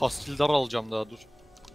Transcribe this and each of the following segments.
Kastildar alacağım daha dur.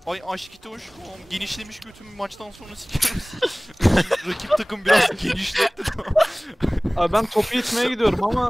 Ay aşk iti hoş. Oğlum genişlemiş götümü maçtan sonra siker misin? Rakip takım biraz genişletti de. Abi ben topu itmeye gidiyorum ama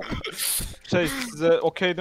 şey size okey